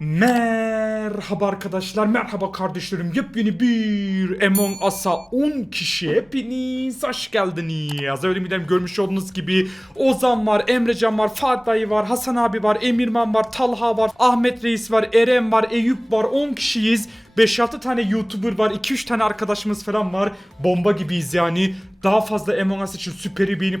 Merhaba arkadaşlar, merhaba kardeşlerim. Yepyeni bir Among Us'a 10 kişi. Hepiniz hoş geldiniz. Öyle midem görmüş olduğunuz gibi Ozan var, Emrecan var, Fatih var, Hasan abi var, Emirman var, Talha var, Ahmet Reis var, Eren var, Eyüp var. 10 kişiyiz. 5-6 tane YouTuber var, 2-3 tane arkadaşımız falan var. Bomba gibiyiz yani. Daha fazla Among Us için süperi beğeni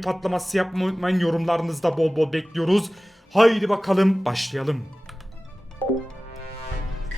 patlaması yapmayı unutmayın. Yorumlarınızda bol bol bekliyoruz. Haydi bakalım başlayalım.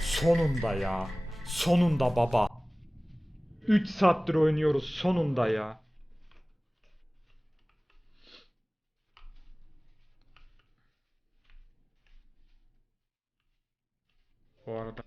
Sonunda ya. Sonunda baba. 3 saattir oynuyoruz sonunda ya. Bu arada.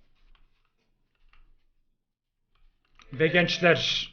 Ve gençler.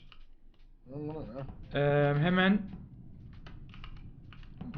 eee, hemen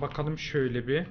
bakalım şöyle bir.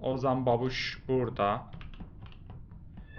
Ozan Babuş burada.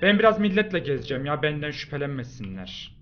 Ben biraz milletle gezeceğim ya benden şüphelenmesinler.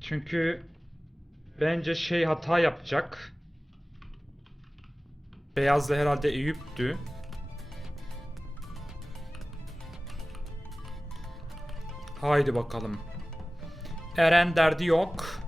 Çünkü bence şey hata yapacak. Beyazlı herhalde Eyüp'tü. Haydi bakalım. Eren derdi yok.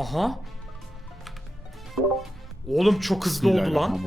Aha. Oğlum çok hızlı oldu lan.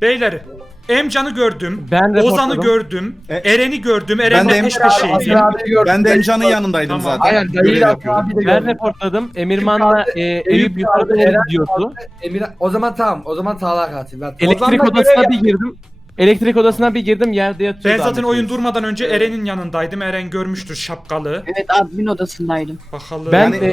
Beyler, Emcan'ı gördüm. Ben Ozan'ı gördüm. E- Eren'i gördüm. Ben Eren'le de abi, peşeydim. Hasan Ben de Emcan'ın yanındaydım Tamam. zaten. Aynen Görev yapıyordum. abi de Ben gördüm. reportladım. Emirman'la e, Eyüp yukarıda doğru Eren gidiyordu. Emir, o zaman tamam. O zaman Talha katil. Ben, Elektrik odasına bir girdim. Elektrik odasına bir girdim yerde Ben yatıyordu. zaten Ahmet oyun durmadan önce Eren'in yanındaydım. Eren görmüştür şapkalı. Evet admin odasındaydım. Bakalım. Ben Yani e,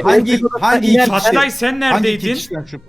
hangi hangi iki kişi? sen Hangi iki neredeydin? kişiden şüphe?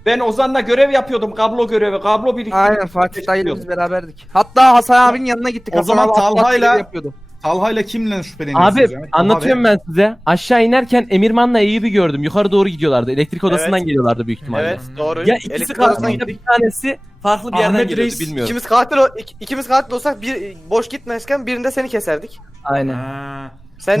Ben Ozan'la görev yapıyordum. Kablo görevi. Kablo biriktirdim. Aynen Fatih dayıyla biz beraberdik. Hatta Hasan abinin yanına gittik. O Hasan zaman abi Talha'yla- yapıyordu. Talha'yla kimle şüpheleniyorsunuz Abi yani? anlatıyorum ben size. Aşağı inerken Emirman'la Eyüp'ü gördüm. Yukarı doğru gidiyorlardı. Elektrik odasından Evet. geliyorlardı büyük ihtimalle. Evet doğru. Ya ikisi Elektrik odasına karşısında bir tanesi farklı bir yerden Ahmet geliyordu Reis, bilmiyorum. İkimiz katil o- ik- ikimiz katil olsak bir boş gitmezken birinde seni keserdik. Aynen. Ha. Sen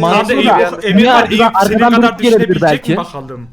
Mantıklı niye Tamam da Eyüp, Emir var. Arkadan- Eyüp senin arkadan kadar birisi gelebilir düşünebilecek mi belki. bakalım?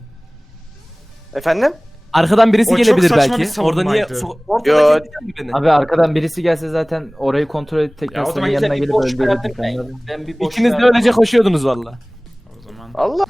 Efendim? Arkadan birisi O çok gelebilir saçma belki. Orada niye savunmaydı. so- ortada gezdiler mi beni? Abi arkadan birisi gelse zaten orayı kontrol edip tekrar Ya o senin zaman yanına bir gelip boş öldürürdük. verdim ben. anladın mı? Ben bir boş İkiniz de verdim. öylece koşuyordunuz valla. O zaman. Allah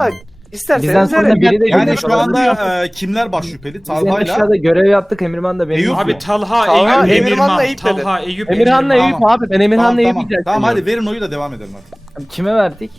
Bizden isterseniz sonra verin. biri de Yani şu anda e, kimler baş şüpheli? Biz en Talha'yla aşağıda görev yaptık Emirman da benim. Eyüp Abi? Talha, Talha, Eyüp, Emirman'la Emirman. Eyüp dedi. Talha, Eyüp, Emirhan'la Emirman. Eyüp abi. Ben Emirhan'la Eyüp'ü tamam, güzel tamam hadi seviyorum. verin oyu da devam edelim hadi. Kime verdik?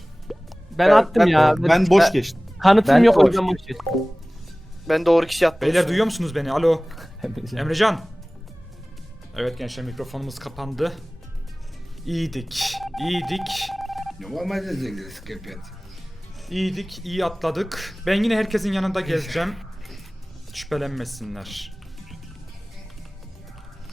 Ben Ben- attım ben- ya. Ben boş geçtim. Kanıtım Ben yok o boş. yüzden boş geçtim. Ben doğru kişi attım. Beyler duyuyor musunuz beni? Alo. Emrecan. Evet gençler mikrofonumuz kapandı. İyiydik. İyiydik. İyiydik, iyi atladık. Ben yine herkesin yanında gezeceğim. Şüphelenmesinler.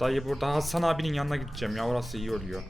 Dayı burada Hasan abinin yanına gideceğim ya orası iyi oluyor.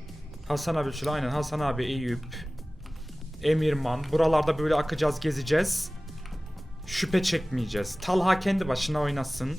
Hasan abi şöyle aynen Hasan abi Eyüp. Emirman. Buralarda böyle akacağız gezeceğiz. Şüphe çekmeyeceğiz. Talha kendi başına oynasın.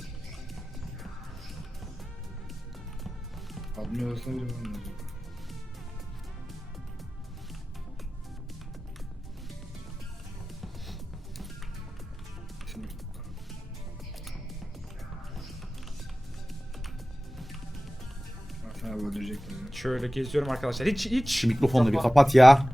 Şöyle geziyorum arkadaşlar. Hiç hiç Şu mikrofonunu bir kapat ya.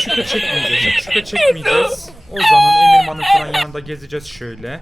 Şüphe çekmeyeceğiz. Hiç şüphe çekmeyeceğiz. Ozan'ın, Emirman'ın falan yanında gezeceğiz şöyle.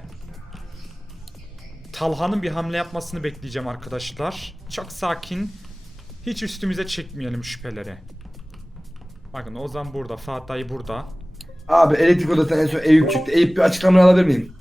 Talha'nın bir hamle yapmasını bekleyeceğim arkadaşlar. Çok sakin. Hiç üstümüze çekmeyelim şüpheleri. Bakın Ozan burada, Fatih burada. Abi elektrik odasından en son Eyüp çıktı. Eyüp bir açıklama alabilir miyim?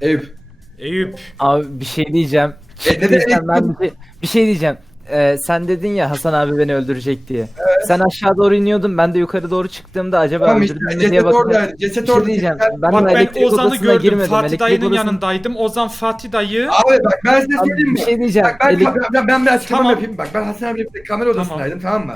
Eyüp. Eyüp. Abi bir şey diyeceğim. E, neden Diyeceğim, elektrik ben bir şey, bir şey diyeceğim. Ee, sen dedin ya Hasan abi beni öldürecek diye. Sen aşağı doğru iniyordun ben de yukarı doğru çıktığımda acaba Tamam işte öldürdün mü ceset diye. Ceset Bir şey orada. diyeceğim. Ben Bak de ben elektrik Ozan'ı odasına gördüm. girmedim. Fatih Elektrik dayının odasına- yanındaydım. Ozan Fatih dayı. Abi bak ben size Abi, söyleyeyim mi? bir şey diyeceğim. Bak ben, Elek- ben, ben, ben bir açıklama Tamam. yapayım. Bak ben Hasan abiyle birlikte kamera odasındaydım tamam. mı?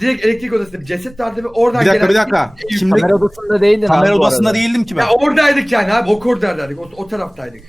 Direkt elektrik odasında bir ceset vardı ve oradan Bir dakika gelen- bir dakika. Eyüp- Şimdi Kamera odasında değildin kamera abi bu odasında arada. değildim ki ben. Ya oradaydık yani abi o koridordaydık o, o taraftaydık.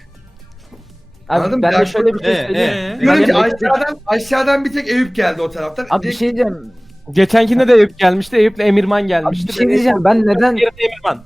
Anladın Abi mı? ben de şöyle bir şey e, söyleyeyim. Ee, Diyorum Ben ki elektrik- aşağıdan, aşağıdan bir tek Eyüp geldi o taraftan. Abi bir Direkt- şey diyeceğim. Geçenkinde de Eyüp gelmişti. Eyüp'le Emirman Abi gelmişti. bir şey diyeceğim. Ben neden Yerine Emirman.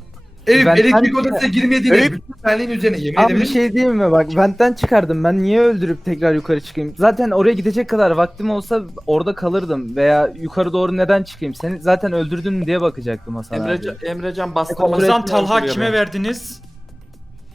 Eyüp Ben- elektrik ben- odasına girmediğine bütün benliğin üzerine yemin Abi bir şey diyeyim mi bak ventten çıkardım ben niye öldürüp tekrar yukarı çıkayım? Zaten oraya gidecek kadar vaktim olsa orada kalırdım veya yukarı doğru neden çıkayım? Seni zaten öldürdün diye bakacaktım Hasan abi. Emrecan, Emrecan bastırma. Kontrol Ozan etmiyorum Talha kime verdiniz?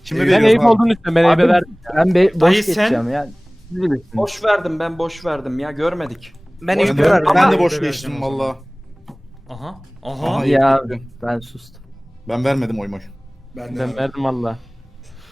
Kime Ben veriyorum Eyüp abi? olduğunu istiyorum. Ben Abi- Eyüp'e verdim. Ben be boş Dayı sen- geçeceğim ya. Siz bilirsiniz. Boş verdim ben boş verdim ya görmedik. Ben Ben, Eyüp'e de- verdim. ben de boş geçtim valla. Aha. Aha, Aha. Ya gitti. ben sustum. Ben vermedim oyumu. Ben de, Ben verdim valla.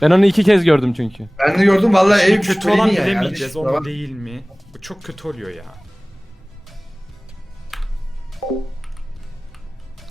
Ben onu iki kez gördüm çünkü. ben de gördüm valla Şimdi Eyüp kötü olan bilemeyeceğiz. O mu değil mi? Bu çok kötü oluyor ya.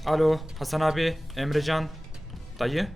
Alo Hasan abi, Emrecan, dayı.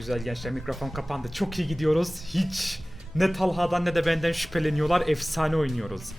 Güzel gençler mikrofon kapandı. Çok iyi gidiyoruz. Hiç ne Talha'dan ne de benden şüpheleniyorlar. Efsane oynuyoruz.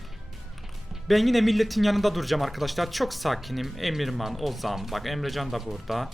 Ben yine milletin yanında duracağım arkadaşlar. Çok sakinim. Emirman, Ozan. Bak Emrecan da burada.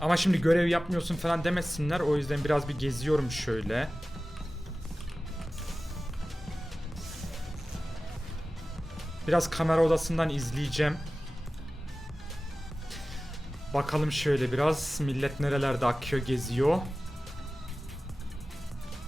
Ama şimdi görev yapmıyorsun falan demesinler. O yüzden biraz bir geziyorum şöyle. Biraz kamera odasından izleyeceğim. Bakalım şöyle biraz millet nerelerde akıyor geziyor.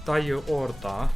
Dayı orada.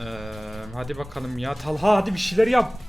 Ee, hadi bakalım ya Talha hadi bir şeyler yap.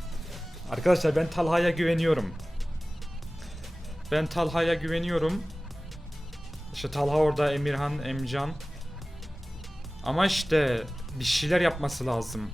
Arkadaşlar ben Talha'ya güveniyorum. Ben Talha'ya güveniyorum. İşte Talha orada, Emirhan, Emcan. Ama işte bir şeyler yapması lazım.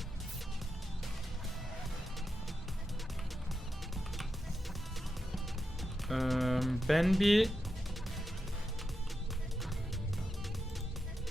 Ben bir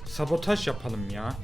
sabotaj yapalım ya.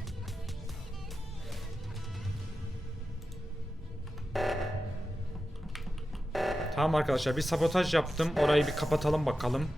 Tamam arkadaşlar bir sabotaj yaptım. Orayı bir kapatalım bakalım.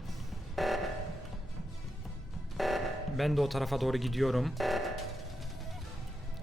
Ben de o tarafa doğru gidiyorum.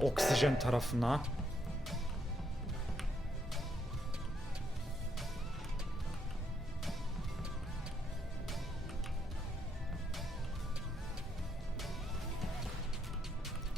Oksijen tarafına.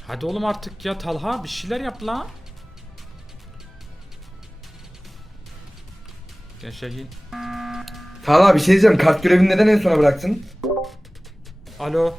Hadi oğlum artık ya Talha bir şeyler yap la. Gençler gelin. Talha bir şey diyeceğim. Kart görevini neden en sona bıraktın? Alo.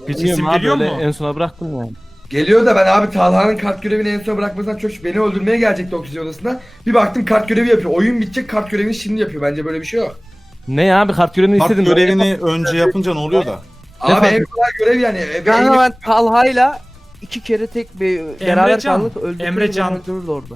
Bilmiyorum Sesim abi geliyor öyle mu? en sona bıraktım yani. Geliyor da ben abi Talha'nın kart görevini en sona bırakmasından çok beni öldürmeye gelecekti oksijen odasına. Bir baktım kart görevi yapıyor. Oyun bitecek kart görevini şimdi yapıyor. Bence böyle bir şey yok. Ne ya abi kart görevini Kart istedim. görevini önce yapınca ne oluyor da? Abi fark en kolay görev yani. E, ve Ben en- hemen Talha'yla iki kere tek bir beraber Emrecan, kaldık öldürdü Emrecan. öldürürdü orada.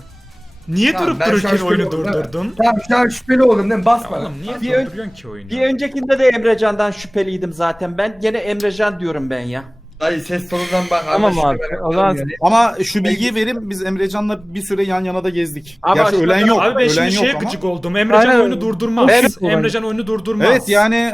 Niye Tamam, durup ben dururken oyunu oldum, durdurdun? Tamam şu an şüpheli oldum değil mi? Ya Basma. oğlum niye Bir ön- durduruyorsun ki oyunu? Bir öncekinde de Emrecan'dan şüpheliydim zaten. Ben gene Emrecan diyorum ben ya. Dayı ses tonundan bak. Tamam abi, ben o zaman- yani. Ama şu bilgiyi vereyim biz Emrecan'la bir süre yan yana da gezdik. Ama Gerçi işte- ölen yok. Abi ben ölen şimdi yok şeye ama. gıcık oldum. Emrecan Aynen. oyunu durdurmaz. Evet. Emrecan oyunu durdurmaz. Evet yani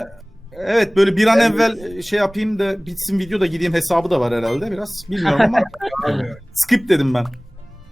evet böyle bir an evvel şey yapayım da bitsin video da gideyim hesabı da var herhalde biraz. Bilmiyorum ama skip dedim ben.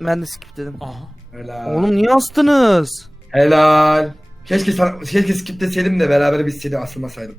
Ben de skip dedim. Aha. Helal. Oğlum niye astınız? Helal. Keşke sana, keşke skip deseydim de beraber biz seni asılmasaydım.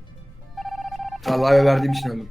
Talha'ya verdiğim için öldüm.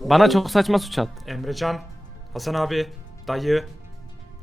Bana çok saçma suç attı. Emrecan, Hasan abi, dayı.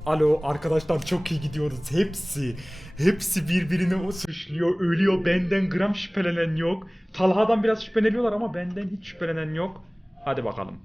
Alo arkadaşlar çok iyi gidiyoruz. Hepsi, hepsi birbirini o suçluyor, ölüyor. Benden gram şüphelenen yok. Talha'dan biraz şüpheleniyorlar ama benden hiç şüphelenen yok. Hadi bakalım.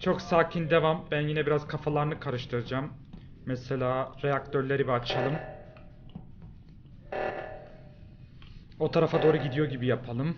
Çok sakin devam. Ben yine biraz kafalarını karıştıracağım. Mesela reaktörleri bir açalım. O tarafa doğru gidiyor gibi yapalım.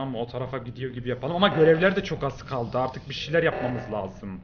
Tamam o tarafa gidiyor gibi yapalım ama görevler de çok az kaldı. Artık bir şeyler yapmamız lazım.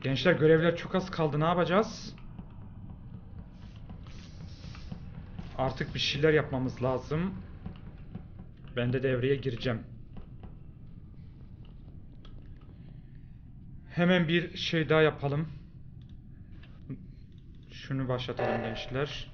Gençler görevler çok az kaldı. Ne yapacağız? Artık bir şeyler yapmamız lazım. Ben de devreye gireceğim. Hemen bir şey daha yapalım. Şunu başlatalım gençler.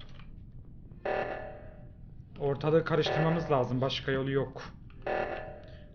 Ortalığı karıştırmamız lazım. Başka yolu yok.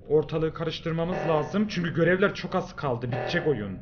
Ortalığı karıştırmamız lazım. Çünkü görevler çok az kaldı. Bitecek oyun.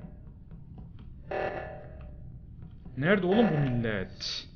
Nerede oğlum bu millet?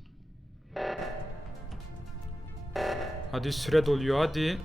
Hadi süre doluyor hadi.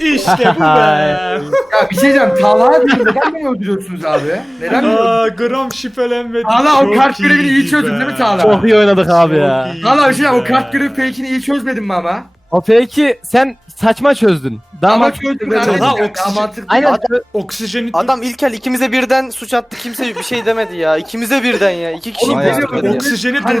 İşte bu be. Ya bir şey diyeceğim. Talha diyorum. Neden beni öldürüyorsunuz abi? Neden beni öldürüyorsunuz? Aa, gram şüphelenmedim. Talha o Çok kart görevini iyi çözdün be. değil mi Talha? Çok iyi oynadık abi ya. Çok Talha bir şey diyeceğim. O kart be. görevi fake'ini iyi çözmedin mi ama? O peki sen saçma çözdün. Daha Ama mantıklı çözdüm kardeşim. Talha, ya, oksijen- Daha mantıklı. Aynen. Adam, Oksijeni adam İlkel ikimize birden suç attı. Kimse bir şey demedi ya. İkimize birden ya. İki kişi Oğlum, Bayağı oksijeni Hani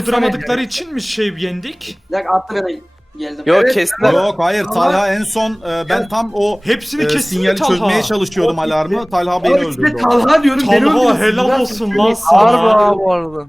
durduramadıkları için mi şey yendik? Yok Evet, kestiler. Yok hayır Talha en son e, ben tam o Hepsini e, kesin sinyali Talha. çözmeye çalışıyordum alarmı. Talha beni işte öldürdü. orada. Talha diyorum. beni Talha öldürüyorsun. helal olsun lan sana. Harbi bu arada.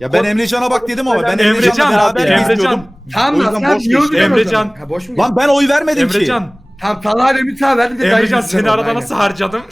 Ya ben Emrecan'a bak dedim ama ben Emrecan'la Emrecan, beraber Emrecan. izliyordum. Tamam O lan yüzden sen boş niye geçti. öldürüyorsun? Emrecan. Ha boş mu? Lan ben oy vermedim ki. Emrecan, Tamam Talha ile Ümit abi verdi de ben Emrecan seni arada nasıl harcadım?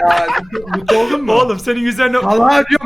Ya mutlu- oldun mu? Oğlum senin üzerine Talha diyorum.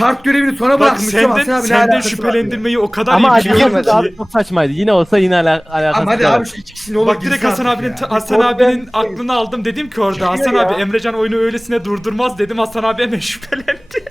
Kart görevini sona bak bırakmıştım. senden, Hasan abi ne senden alakası var şüphelendirmeyi o kadar Ama iyi biliyorum yaptı abi ki. çok saçmaydı. Yine olsa yine ala alakası Ama hadi var. abi şu iki kişi ne olur Bak direkt girsin Hasan artık abinin ya. Hasan Bir abinin problem- aklını aldım dedim ki orada Çıkıyor Hasan ya. abi Emrecan oyunu öylesine durdurmaz dedim Hasan abi hemen şüphelendi.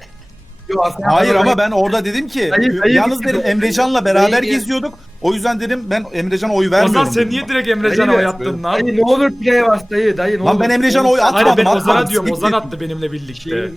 Yo, Hasan abi Hayır ama ben orada dedim ki Hayır, hayır, yalnız dedim Emrecan'la beraber geziyorduk. O yüzden dedim ben Emrecan'a oy O vermiyorum. zaman sen dedim niye bak. direkt Emrecan'a Hayır, oy attın lan? Dayı ne olur play bas dayı dayı ne Lan olur. ben Emrecan'a oy Hayır atmadım. ben Ozan'a atmadım. diyorum Ozan Siktir. attı benimle birlikte.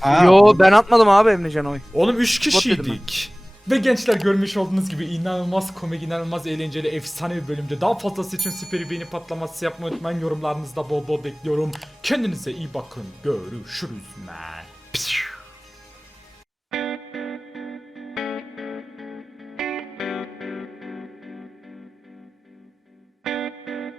Ha. Yo ben atmadım abi Emrecan oy. Oğlum 3 dedim kişiydik. Ve gençler görmüş olduğunuz gibi inanılmaz komik, inanılmaz eğlenceli, efsane bir bölümde. Daha fazlası için süper beğeni patlaması yapmayı unutmayın. Yorumlarınızda bol bol bekliyorum. Kendinize iyi bakın. Görüşürüz man.